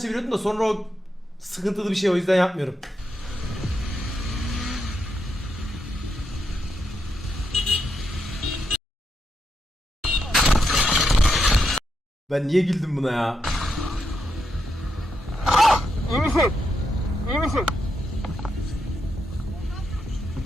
çeviriyordum da sonra o sıkıntılı bir şey o yüzden yapmıyorum. Ben niye güldüm buna ya? İyi misin? İyi misin?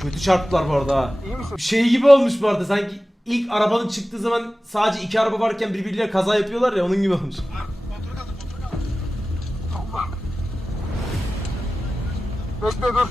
Kötü çarptılar bu arada ha. İyi misin? Şey gibi olmuş bu arada sanki ilk arabanın çıktığı zaman sadece iki araba varken birbirleriyle kaza yapıyorlar ya onun gibi olmuş. Bekle dur.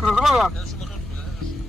Kırıldı mı lan?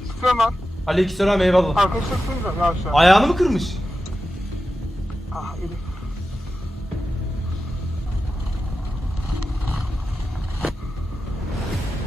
Sıkıyorum lan. Aleykümselam eyvallah. Sıkıyorum da yavaş yavaş. Ayağını mı kırmış? Ah elim.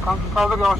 Kanka kaldır yavaş.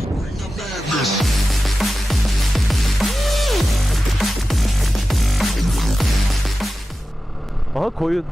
Aha koyun.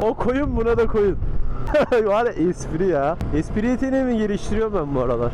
O koyun buna da koyun. var ya espri ya. Espri yeteneğimi geliştiriyorum ben bu aralar.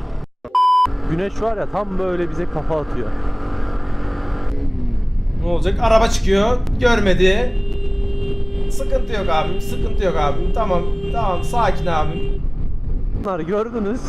Güneş var ya tam böyle bize kafa atıyor. Ne olacak? Araba çıkıyor. Görmedi. Sıkıntı yok abim. Sıkıntı yok abim. Tamam. Tamam. Sakin abim. Bunlar gördünüz.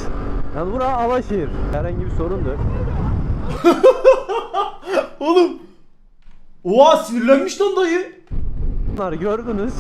Yani bura Alaşehir. Herhangi bir sorun da yok. Oğlum. Oha sinirlenmiş lan dayı. Bunlar gördünüz.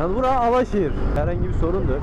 Yani bura Alaşehir. Herhangi bir sorun da yok.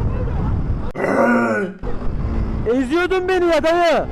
Eziyordun beni ya dayı.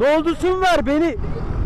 Ne oldusun var beni.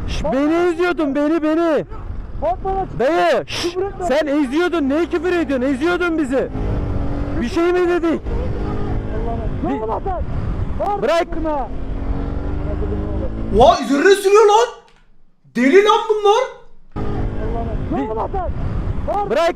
Şş, beni eziyordun beni beni. Dayı şş, sen eziyordun ne küfür ediyorsun eziyordun bizi. Bir şey mi dedik? Bir- Bırak. Oha üzerine sürüyor lan. Deli lan bunlar. Bir- Bırak.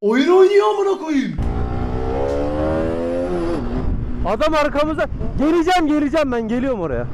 Oyun oynuyor amına koyayım. Adam arkamıza. Geleceğim geleceğim ben geliyorum oraya.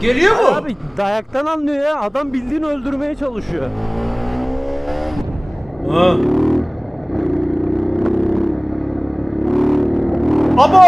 Geliyor mu? Abi dayaktan anlıyor ya. Adam bildiğini öldürmeye çalışıyor. Ha. Abo!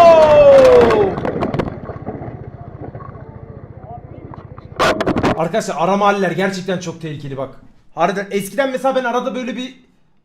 Arkadaşlar ara mahalleler gerçekten çok tehlikeli bak. Harbiden eskiden mesela ben arada böyle bir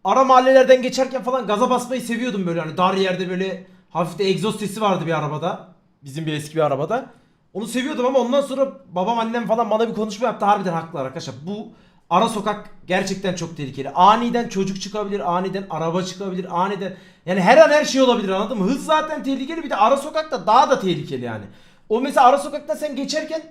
ara mahallelerden geçerken falan gaza basmayı seviyordum böyle hani dar yerde böyle hafif de egzoz sesi vardı bir arabada. Bizim bir eski bir arabada. Onu seviyordum ama ondan sonra babam annem falan bana bir konuşma yaptı. Harbiden haklılar arkadaşlar. Bu ara sokak gerçekten çok tehlikeli. Aniden çocuk çıkabilir, aniden araba çıkabilir, aniden yani her an her şey olabilir anladın mı? Hız zaten tehlikeli bir de ara sokakta daha da tehlikeli yani. O mesela ara sokakta sen geçerken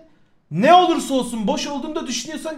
ne olursa olsun boş olduğunu da düşünüyorsan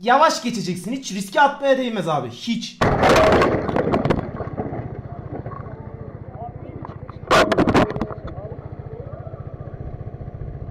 yavaş geçeceksin. Hiç riske atmaya değmez abi. Hiç.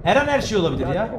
Her an her şey olabilir ya.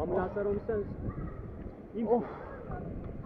Ambulanslar onu sen. Of.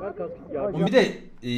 Ver kaskı. Ya Bir de e,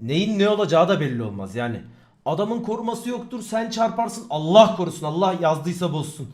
neyin ne olacağı da belli olmaz yani. Adamın koruması yoktur sen çarparsın Allah korusun Allah yazdıysa bozsun.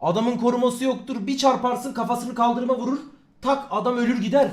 Adamın koruması yoktur bir çarparsın kafasını kaldırıma vurur tak adam ölür gider.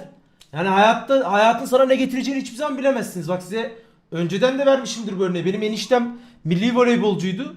Yani hayatta hayatın sana ne getireceğini hiçbir zaman bilemezsiniz. Bak size önceden de vermişimdir bu örneği. Benim eniştem milli voleybolcuydu.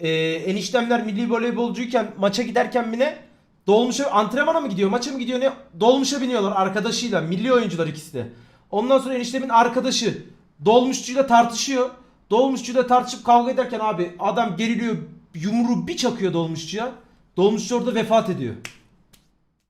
Ee, eniştemler milli voleybolcuyken maça giderken bile dolmuşa antrenmana mı gidiyor maça mı gidiyor ne dolmuşa biniyorlar arkadaşıyla milli oyuncular ikisi de. Ondan sonra eniştemin arkadaşı dolmuşçuyla tartışıyor. Dolmuşçuyla tartışıp kavga ederken abi adam geriliyor yumruğu bir çakıyor dolmuşçuya. Dolmuşçu orada vefat ediyor.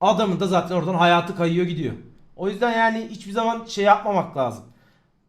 Adamın da zaten oradan hayatı kayıyor gidiyor. O yüzden yani hiçbir zaman şey yapmamak lazım.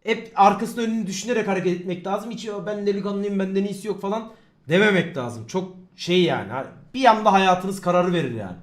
Hep arkasını önünü düşünerek hareket etmek lazım. Hiç "Ya ben delikanlıyım benden iyisi yok falan dememek lazım. Çok şey yani. Bir anda hayatınız kararı verir yani.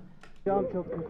Ayağım çok kötü.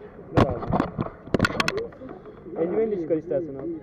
Eldiveni de çıkar istersen abi.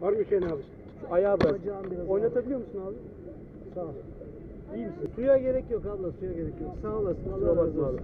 Var mı şey ne abi? Şu ayağı biraz. Oynatabiliyor musun abi? Sağ ol. İyi misin? Suya gerek yok abla suya gerek yok. Sağ olasın Allah razı olsun.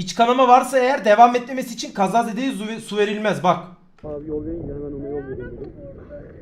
İç kanama varsa eğer devam etmemesi için kazazedeye su, su verilmez bak. Abi yol verince hemen ona yol vereyim dedim.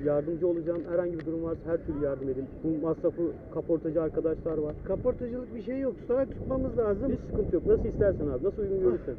Yardımcı olacağım herhangi bir durum varsa her türlü yardım edin. Bu masrafı kaportacı arkadaşlar var. Kaportacılık bir şey yok. Tutanak tutmamız lazım. Hiç sıkıntı yok. Nasıl istersen abi. Nasıl uygun görürsen.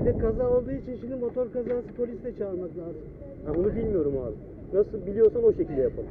Bir de kaza olduğu için şimdi motor kazası polis de çağırmak lazım. Ha, onu bilmiyorum abi. Nasıl biliyorsan o şekilde yapalım.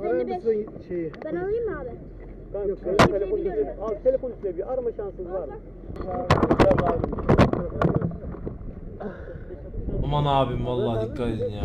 Arar 155. mısın şeyi? Ben alayım mı abi? Tamam, Yok, yok, ben telefon biliyorum. üstüne, al, telefon üstüne bir arama şansınız var mı? Aman abim vallahi dikkat edin ya.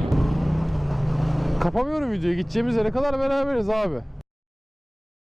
Kapamıyorum videoyu. Gideceğimiz yere kadar beraberiz abi.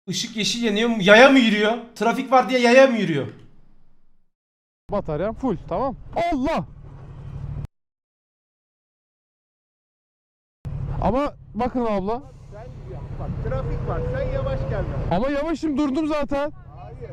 Işık yeşil yanıyor. Yaya mı yürüyor? Trafik var diye yaya mı yürüyor? Bataryam full. Tamam. Allah! Ama bakın abla. Bak trafik var. Sen yavaş gelme. Ama yavaşım durdum zaten. Hayır.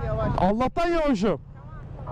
Sen yavaş. Allah'tan yavaşım.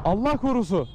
Allah korusun.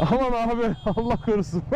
Aman abi Allah korusun.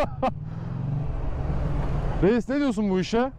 Reis ne diyorsun bu işe?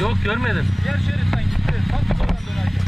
Yok görmedim. Diğer şeritten gitti. Tam soldan dönerken.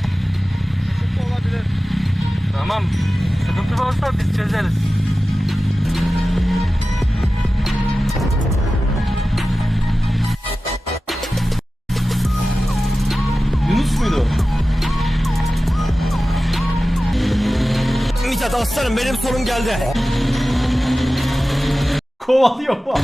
Sıkıntı olabilir. Tamam. Sıkıntı varsa biz çözeriz. Muydu? Mithat aslanım benim sonum geldi. Kovalıyor mu?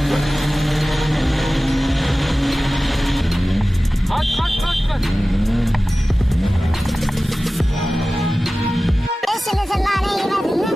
Kaç kaç kaç kaç. Eşini sen naneyi yemedin mi?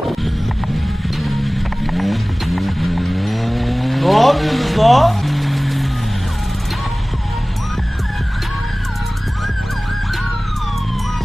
Ne yapıyorsunuz la?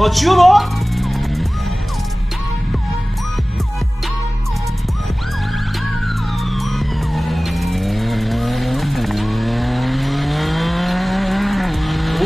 Kaçıyor la.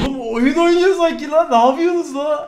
Oğlum oyun oynuyor sanki lan. Ne yapıyorsunuz la?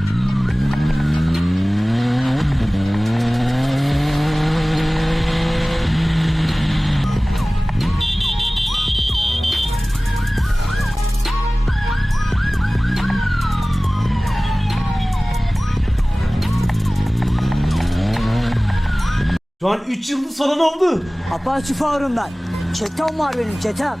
Şu an 3 yıldız falan oldu. Apache Faruk'um ben. Çetem var benim çetem.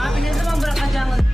Abi ne zaman bırakacaksın?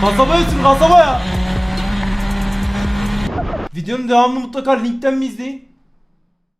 Kasabaya sür kasabaya. Videonun devamını mutlaka linkten mi izleyin?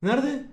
Nerede?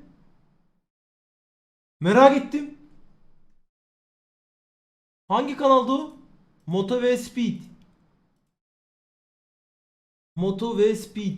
Merak ettim. Hangi kanalda o? Moto ve Speed. Moto ve Speed.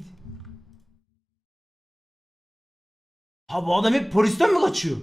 Ha bu adam hep polisten mi kaçıyor?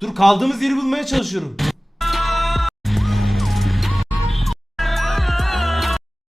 Dur kaldığımız yeri bulmaya çalışıyorum.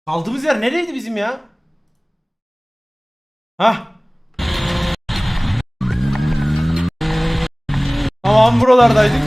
Kaldığımız yer nereydi bizim ya? Hah. Tamam buralardaydık.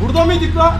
Burada mıydık la?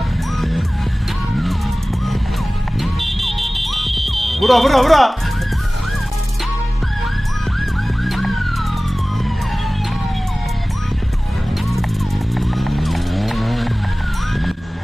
Bura bura bura.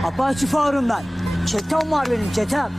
Apache Faruk'um ben. Çetem var benim çetem.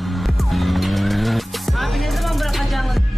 Abi ne zaman bırakacaksın?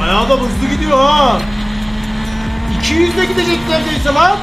Bayağı da hızlı gidiyor ha. 200 de gidecek neredeyse lan.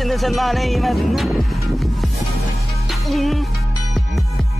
Şimdi sen naneyi yemedin mi?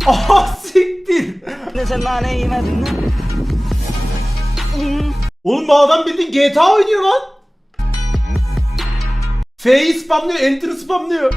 Aha siktir. Şimdi sen naneyi yemedin mi? Oğlum bu adam bildiğin GTA oynuyor lan. F'yi spamlıyor, Enter'ı spamlıyor.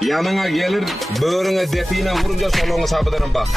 Yanına gelir, böğrüne depiyle vurunca soluğunu sapıdırım bak.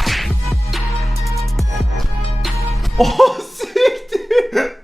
Oh siktir.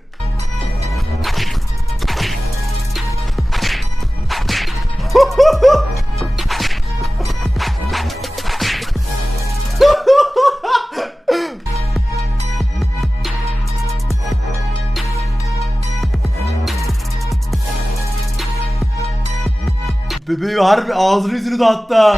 Harbi ağzını yüzünü dağıttı ha.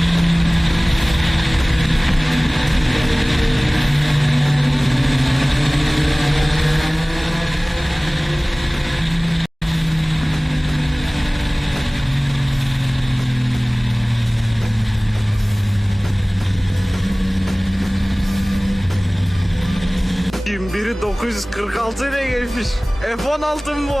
946 ile gelmiş. F16 mı bu?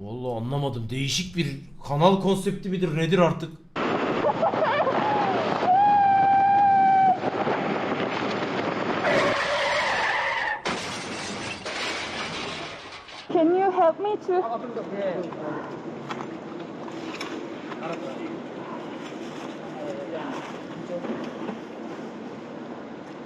Vallahi anlamadım. Değişik bir kanal konsepti midir nedir artık? Can you help me to?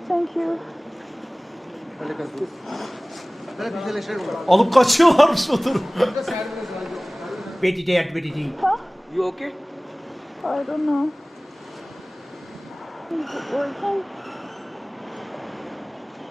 Thank you. Alıp kaçıyorlarmış motoru. Beti değil, beti değil. You okay? I don't know. Is it working?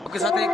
Okay, something.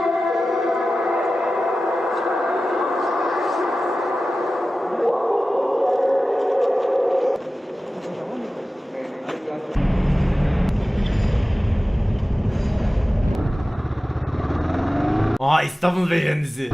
İstanbul beyefendisi.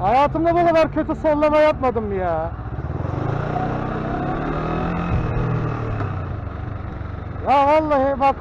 Hayatımda bu kadar kötü sollama yapmadım ya. Ya vallahi bak.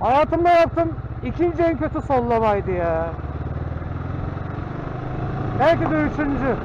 Hayatımda yaptım ikinci en kötü sollamaydı ya. Belki de üçüncü.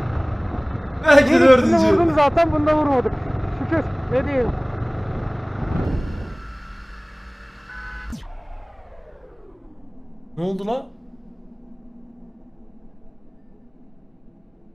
Belki de dördüncü. vurdum zaten bunda vurmadık. Şükür ne diyeyim. Ne oldu lan?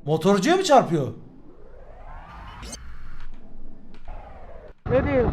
Motorcuya mı çarpıyor? Ne diyeyim.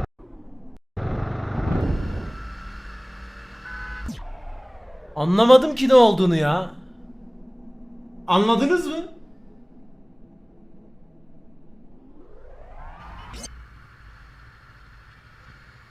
Anlamadım ki ne olduğunu ya. Anladınız mı?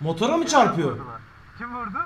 Motora mı çarpıyor? Kim vurdu?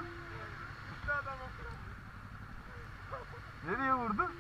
Nereye vurdu?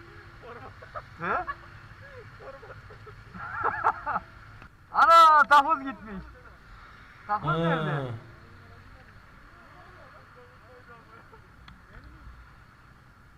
He? Ana takoz gitmiş. Ha. nerede?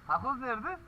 Takoz nerede?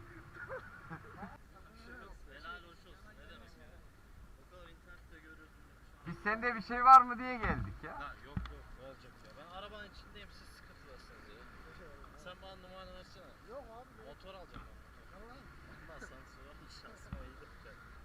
Biz sende bir şey var mı diye geldik ya. yok yok olacak ya. Ben arabanın içindeyim siz sıkıntılısınız ya. Sen bana numaranı versene. Yok abi. Motor alacağım ben. Ondan sonra soralım şansıma iyi de.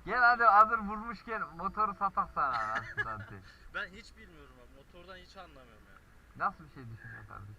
Gel hadi hazır vurmuşken motoru satak sana anasını satayım. Ben hiç bilmiyorum abi. Motordan hiç anlamıyorum yani. Nasıl bir şey düşünüyorsun kardeşim?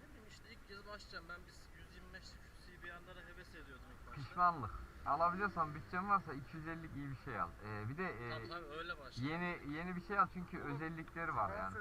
Ne bileyim işte ilk kez başlayacağım. Ben biz 125'lik CBR'lara heves ediyordum ilk başta. Pişmanlık. Alabiliyorsan bütçen varsa 250'lik iyi bir şey al. Ee, bir de e, Tabii tabii öyle yeni yeni bir şey al çünkü özellikleri var yani.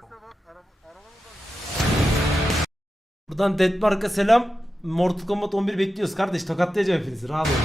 Buradan Deadmark'a selam. Mortal Kombat 11 bekliyoruz kardeş. Tokatlayacağım hepinizi. Rahat olun.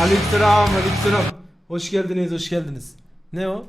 Aleykümselam, aleykümselam. Hoş geldiniz, hoş geldiniz. Ne o?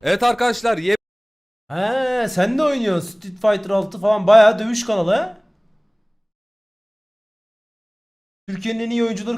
Evet arkadaşlar He, sen de oynuyorsun. Street Fighter 6 falan bayağı dövüş kanalı he? Türkiye'nin en iyi oyuncuları